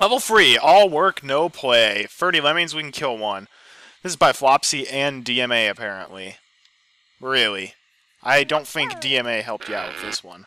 Level 3, all work, no play. 30 lemmings, we can kill one. This is by Flopsy and DMA, apparently. Really. I don't think DMA helped you out with this one.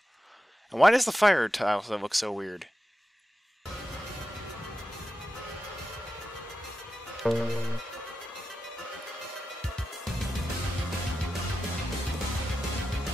And why does the fire tile look so weird?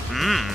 Hmm.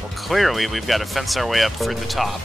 Well, clearly we've got to fence our way up through the top.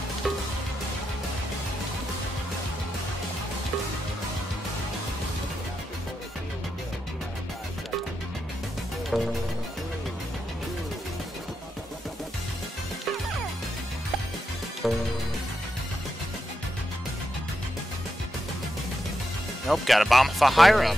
Nope, got a bomb for higher up.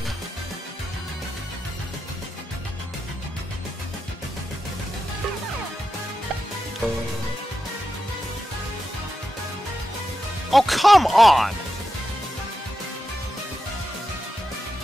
Oh, come on!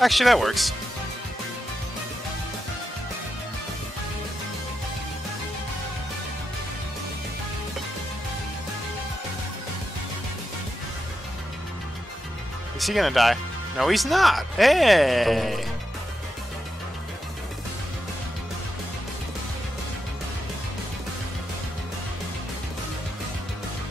Actually, that works. Is he gonna die? No, he's not. Hey!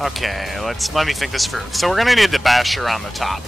Okay, let's let me think this through. So we're gonna need the basher on the top.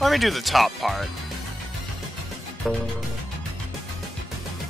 Let me do the top part.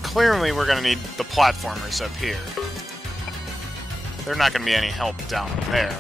Clearly we're gonna need the platformers up here. They're not gonna be any help down there.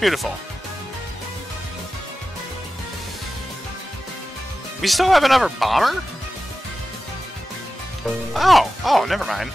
Beautiful. We still have another bomber? Oh, oh, never mind.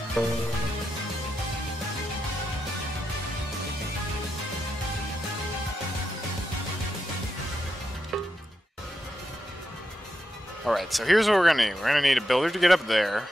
So here's what we're gonna need. We're gonna need a builder to get up there.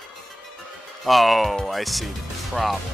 Oh, I see the problem.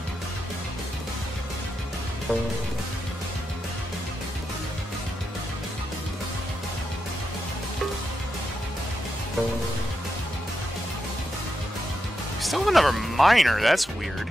We still have another miner, that's weird.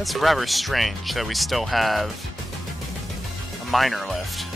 That's rather strange that we still have a miner left.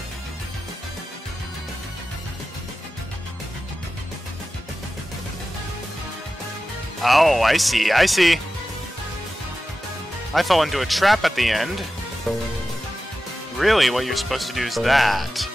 Oh, I see, I see. I fell into a trap at the end. Really, what you're supposed to do is that.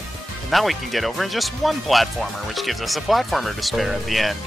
And now we can get over in just one platformer, which gives us a platformer to spare at the end.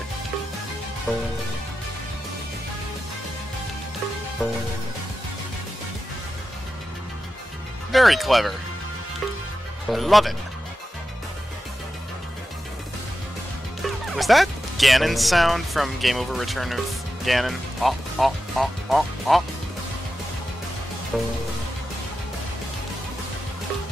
Very clever. I love it. Was that Ganon's sound from Game Over Return of Ganon? Oh, oh, oh, oh, oh.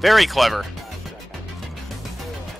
Very clever.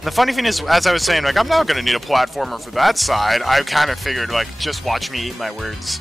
The funny thing is, as I was saying, like, I'm not to need a platformer for that side. I kind of figured, like, just watch me eat my words.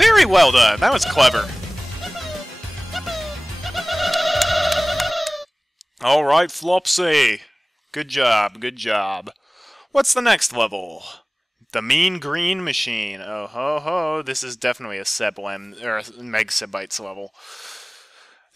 Very well done. That was clever. All right, Flopsy. Good job, good job. What's the next level? The Mean Green Machine. Oh ho ho, this is definitely a Seblem, or a Meg Sebites level.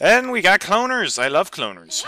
And we got cloners. I love cloners.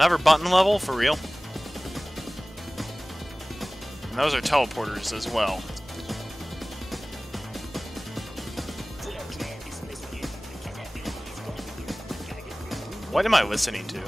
Another button level, for real? And those are teleporters as well. What am I listening to?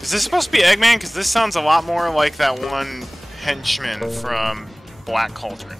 Is this supposed to be Eggman? Because this sounds a lot more like that one henchman from Black Cauldron.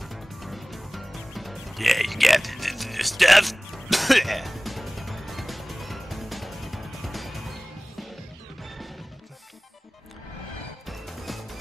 Yeah, you got the stuff.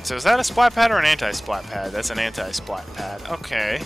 So is that a splat pad or an anti-splat pad? That's an anti-splat pad. Okay.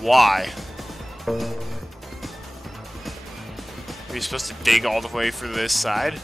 Why? Are you supposed to dig all the way for this side?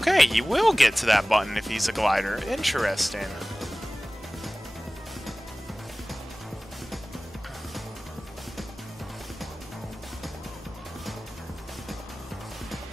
Okay, he will get to that button if he's a glider. Interesting.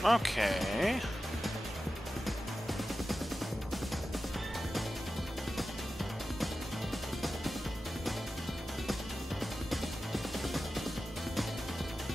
Okay.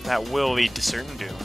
That will lead to certain doom.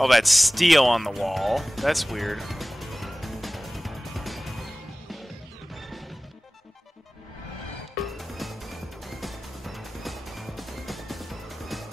Oh, that's steel on the wall. That's weird.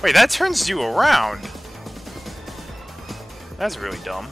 Wait, that turns you around. That's really dumb.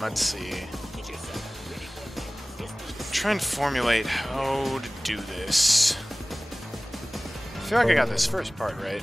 Let's see. Try and formulate how to do this. I feel like I got this first part right.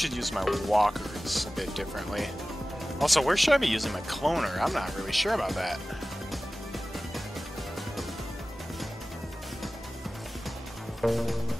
Should use my walkers a bit differently. Also, where should I be using my cloner? I'm not really sure about that.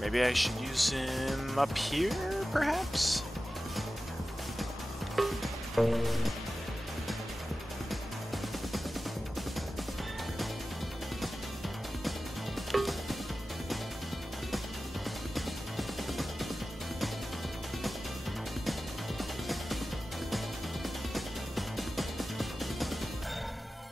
Maybe I should use him up here, perhaps?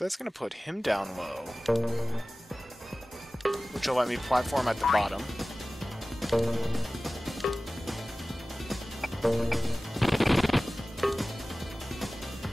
So that's going to put him down low. Which will let me platform at the bottom.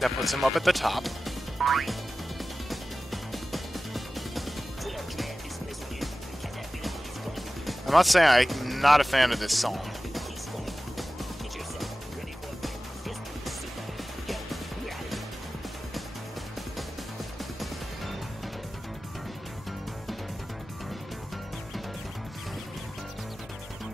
That puts him up at the top. I'm not saying I'm not a fan of this song.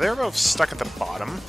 They're both stuck at the bottom.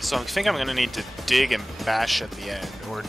So I think I'm going to need to dig and bash at the end. Or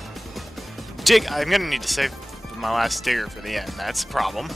dig... I'm going to need to save my last digger for the end. That's a problem.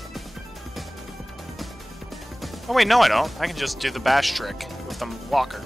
Oh wait, no I don't. I can just do the bash trick with the walker.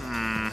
Hmm.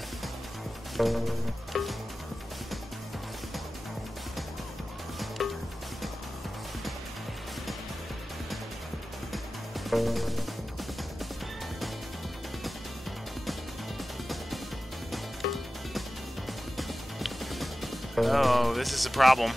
This is a problem.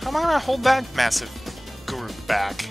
How am I gonna hold that massive group back?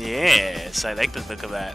Yes, I like the look of that.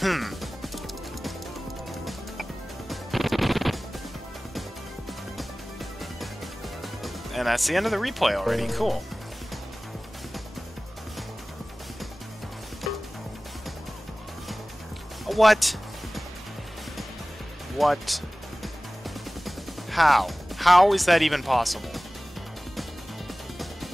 Hmm. and that's the end of the replay already. Cool. What? What? How? How is that even possible?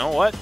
Know what?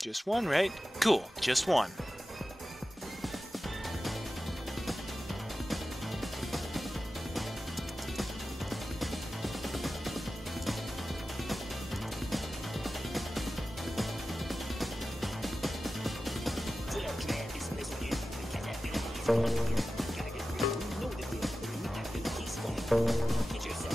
Just one, right? Cool, just one.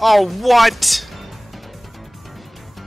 Oh, what?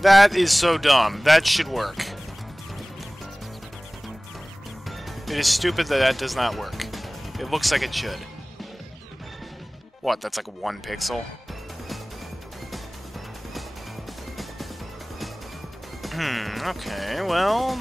That is so dumb. That should work. It is stupid that that does not work. It looks like it should. What, that's like one pixel? Hmm, okay, well...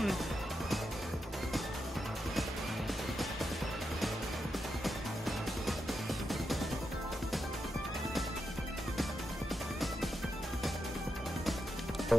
I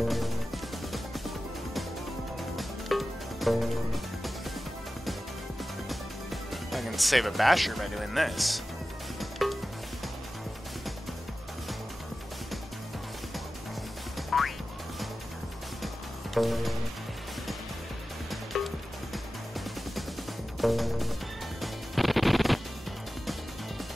can save a basher by doing this.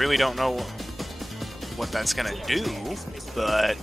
really don't know what that's going to do, but...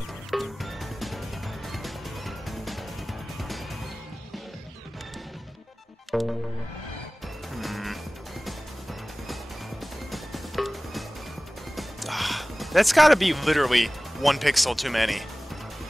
That's gotta be literally one pixel too many.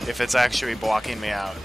If it's actually blocking me out.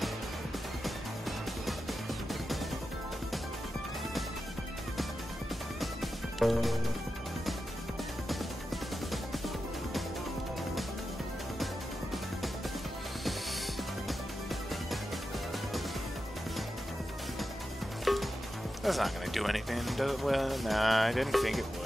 That's not gonna do anything, does it? Well, nah, I didn't think it would.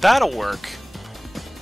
That'll work.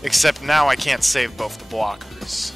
Except now I can't save both the blockers.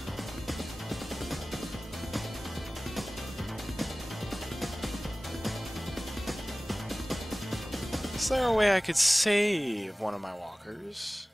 Is there a way I could save one of my walkers?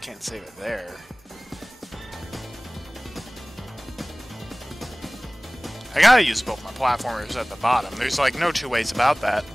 Can't save it there. I gotta use both my platformers at the bottom. There's like no two ways about that.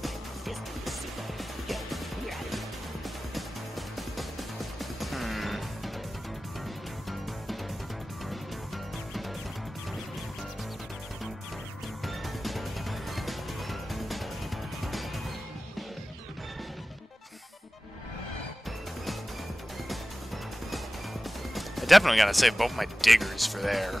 Definitely gotta save both my diggers for there.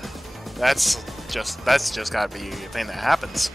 That's just that's just gotta be a thing that happens.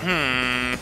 Hmm.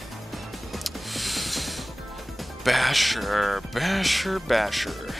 Basher, Basher, Basher.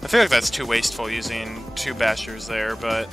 I feel like that's too wasteful using two Bashers there, but...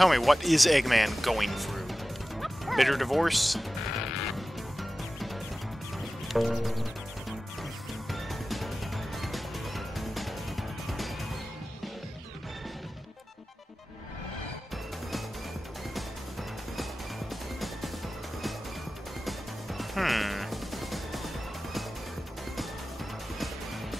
tell me, what is Eggman going through? Bitter divorce?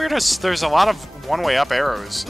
As there's a lot of one-way up arrows.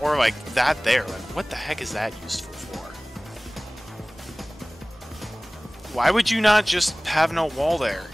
Or like that there. Like what the heck is that useful for? Why would you not just have no wall there?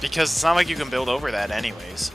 Because it's not like you can build over that anyways.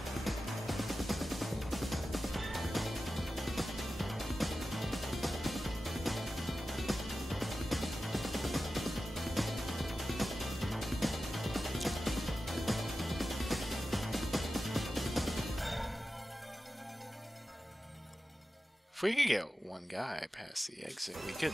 We could get one guy past the exit, we could...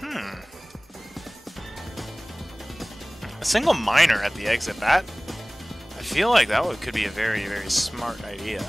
Hmm. A single miner at the exit, that... I feel like that could be a very, very smart idea.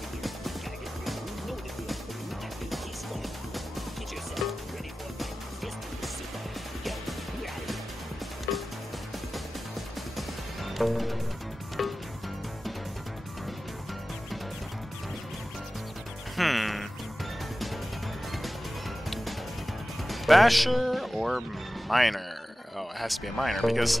Basher or Miner? Oh, it has to be a Miner because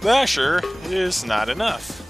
basher is not enough.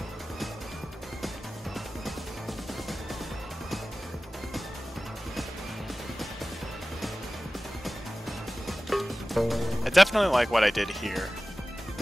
I definitely like what I did here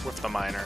with the Miner.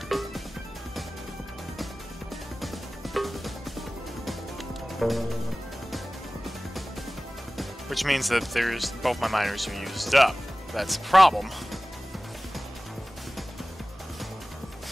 Which means that there's both my miners are used up. That's a problem.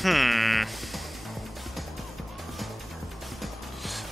Hmm.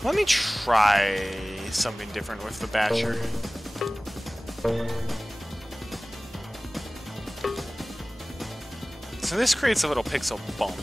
Let me try something different with the Basher. So this creates a little pixel bump.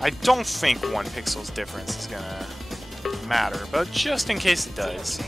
I don't think one pixel's difference is gonna matter, but just in case it does.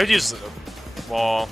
Could use the... well...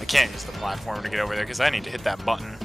I can't use the platform to get over there because I need to hit that button.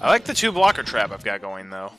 I like the two blocker trap I've got going, though.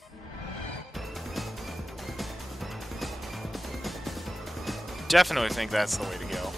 Definitely think that's the way to go.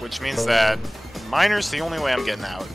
Which means that miner's the only way I'm getting out.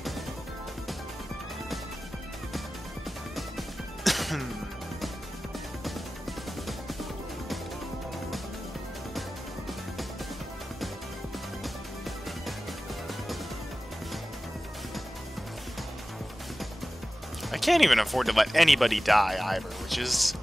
Can't even afford to let anybody die either, which is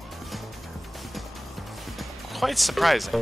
quite surprising.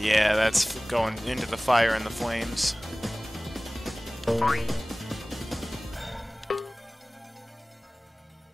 Yeah, that's going into the fire and the flames.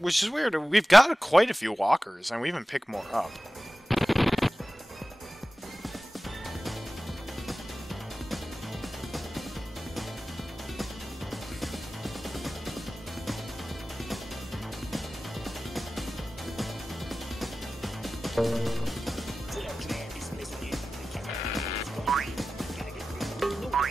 Which is weird. We've got quite a few walkers, and we even pick more up.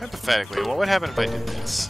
Hypothetically, what would happen if I did this?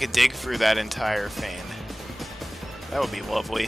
Could dig through that entire fane. That would be lovely.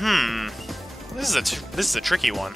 Hmm. This is a this is a tricky one.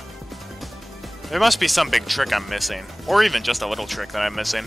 There must be some big trick I'm missing, or even just a little trick that I'm missing.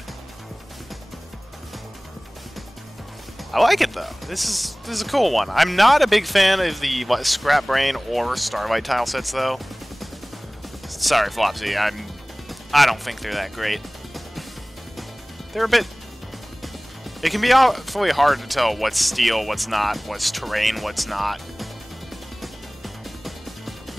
I like it though. This is this is a cool one. I'm not a big fan of the what, Scrap Brain or Starlight tile sets though. Sorry, Flopsy. I'm I don't think they're that great. They're a bit. It can be awfully hard to tell what's steel, what's not, what's terrain, what's not.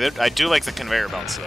I do like the conveyor belts, though.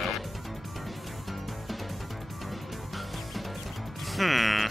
Hmm.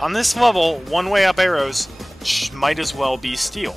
On this level, one-way up arrows might as well be steel.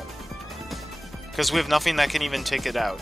Because we have nothing that can even take it out.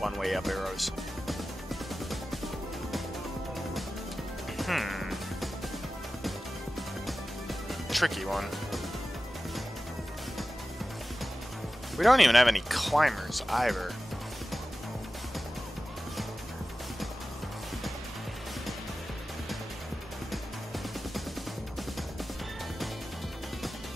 One-way up arrows. Hmm. Tricky one. We don't even have any climbers either.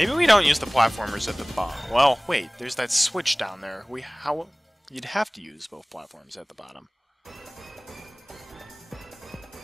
Maybe we don't use the platformers at the bottom. Well, wait, there's that switch down there. We how you'd have to use both platforms at the bottom.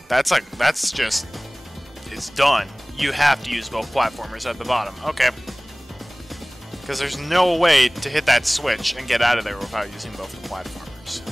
That's like, that's just, it's done. You have to use both platformers at the bottom. Okay. Because there's no way to hit that switch and get out of there without using both the platformers.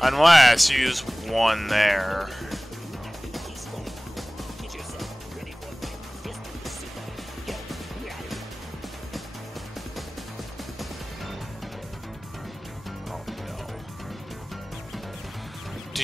Unless you use one there.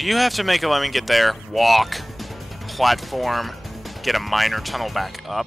You have to make a lemon get there? Walk. Platform. Get a miner tunnel back up.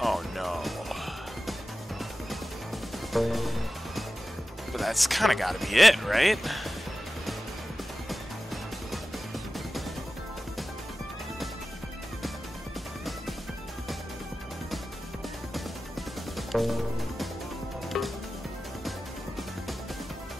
Oh no. But that's kind of got to be it, right?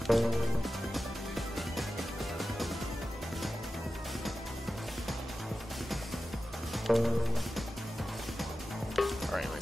Alright,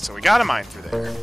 so we got a mine through there.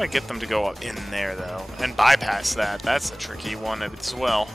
I get them to go up in there, though? And bypass that? That's a tricky one as well.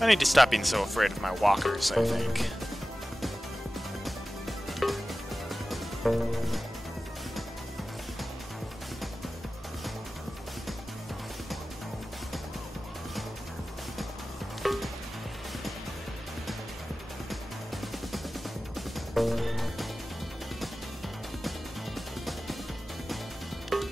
I need to stop being so afraid of my walkers, I think.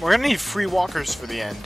We're gonna need free walkers for the end.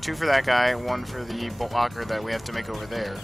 Two for that guy, one for the walker that we have to make over there.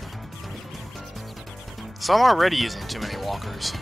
So I'm already using too many walkers.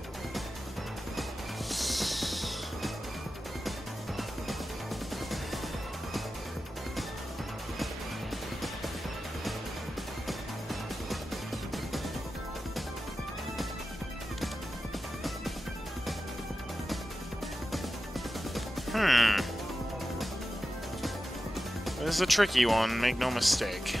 Tricky one, make no mistake.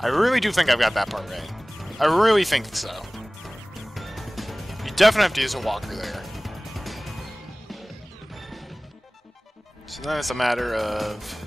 I really do think I've got that part right. I really think so. You definitely have to use a walker there. So then it's a matter of...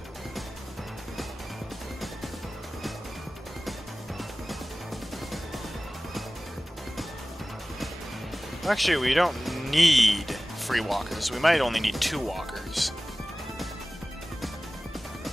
Actually, we don't need free walkers. We might only need two walkers.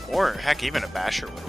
Or, heck, even a basher would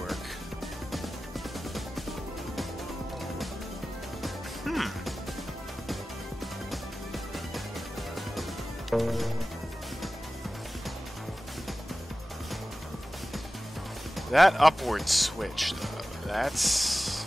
That upward switch, though, that's...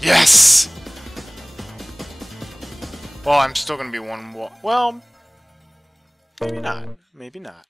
Yes! Well, I'm still gonna be one well... Maybe not. Maybe not.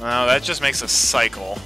Well, that just makes a cycle.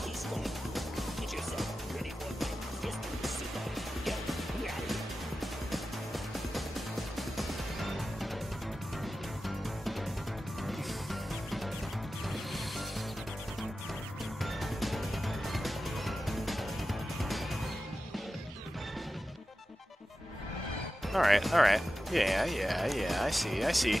Yeah, yeah, I see, I see.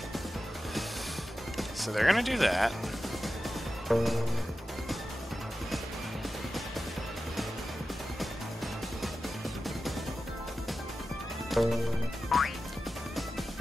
So they're gonna do that.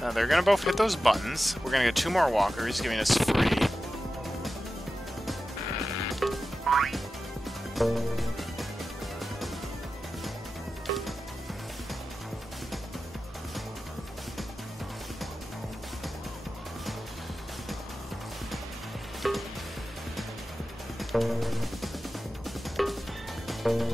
Now they're gonna both hit those buttons. We're gonna get two more walkers, giving us free.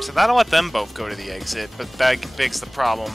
So that'll let them both go to the exit, but that begs the problem.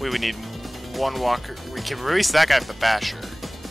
We would need one walker. We could release that guy with the basher.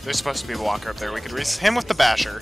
There's supposed to be a walker up there. We could release him with the basher.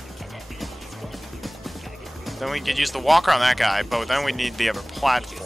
Then we could use the walker on that guy, but then we need the other platformer.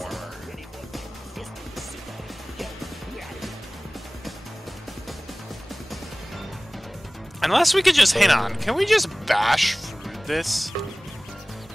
Unless we could just hang on. Can we just bash through this?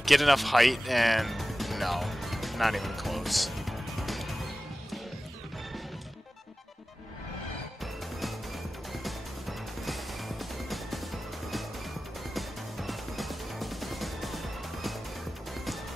Get enough height and... No. Not even close.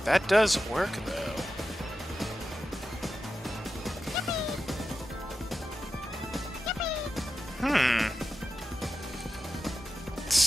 That does work, though.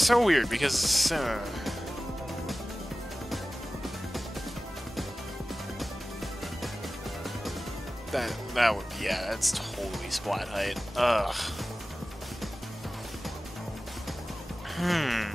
So weird because... Uh, that, that would. Yeah, that's totally splat height. Ugh. Hmm.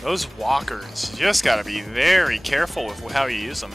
Those walkers, you just gotta be very careful with how you use them.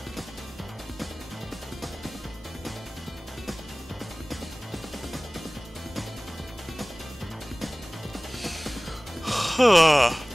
Huh.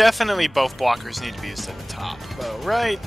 Definitely both blockers need to be used at the top, though, right?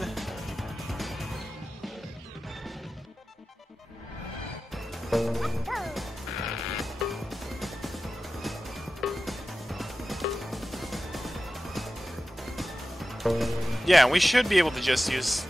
Yeah, we should be able to just use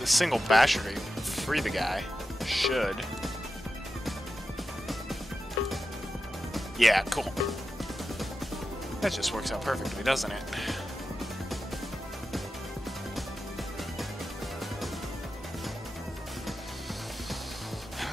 the single basher to free the guy. Should. Yeah, cool. That just works out perfectly, doesn't it?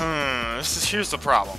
Hmm, this is, here's the problem.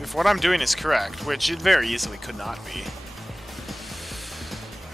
If what I'm doing is correct, which it very easily could not be.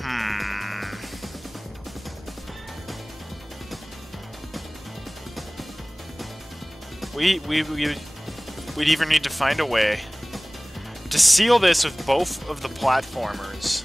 Hmm. We, we, we, we'd even need to find a way to seal this with both of the platformers.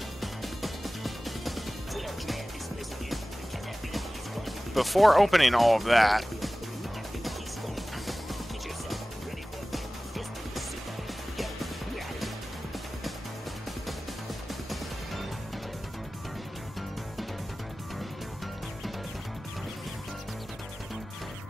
Before opening all of that,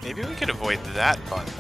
Maybe we could avoid that button.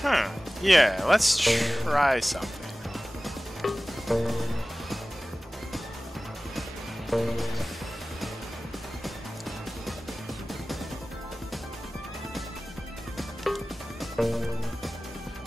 Huh. Yeah, let's try something.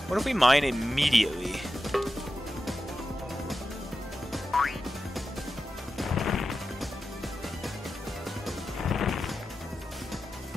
What if we mine immediately?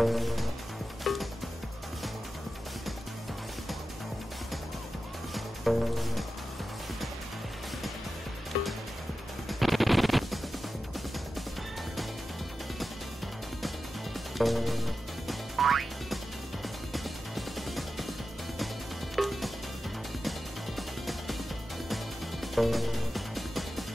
And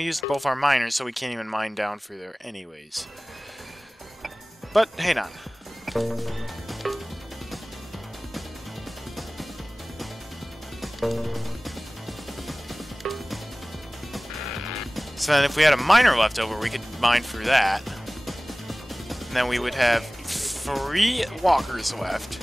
we used both our miners, so we can't even mine down through there anyways. But, hang on. So then if we had a miner left over, we could mine through that. And then we would have three walkers left.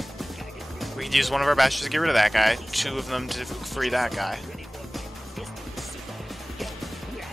We could use one of our bashes to get rid of that guy, two of them to free that guy.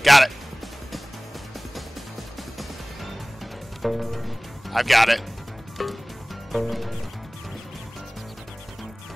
Got it. I've got it.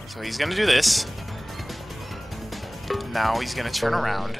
So he's gonna do this. Now he's gonna turn around.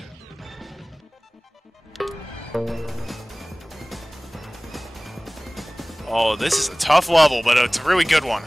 Oh, this is a tough level, but it's a really good one.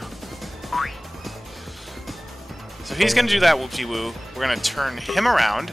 So he's going to do that whoop-de-woo. We're going to turn him around.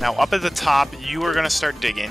Now, up at the top, you are going to start digging.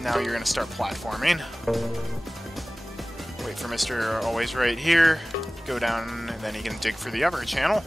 Now you're going to start platforming. Wait for Mr. Always right here. Go down, and then he can dig for the other channel.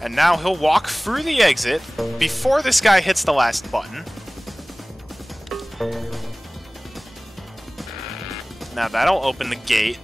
And now he'll walk through the exit before this guy hits the last button. Now that'll open the gate.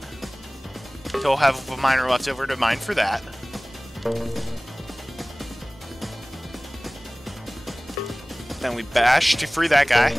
He'll have a miner left over to mine for that. Then we bash to free that guy.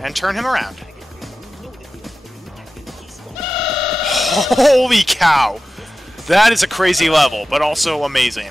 And turn him around. Holy cow! That is a crazy level, but also amazing.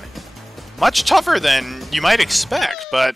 Much tougher than you might expect, but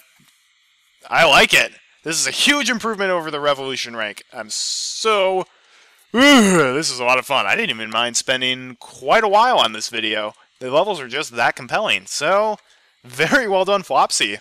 I like it. This is a huge improvement over the Revolution rank. I'm so... this is a lot of fun. I didn't even mind spending quite a while on this video. The levels are just that compelling. So, very well done, Flopsy.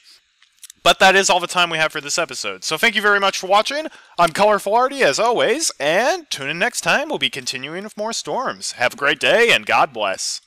But that is all the time we have for this episode. So thank you very much for watching. I'm Colorful Arty as always, and tune in next time. We'll be continuing with more storms. Have a great day, and God bless.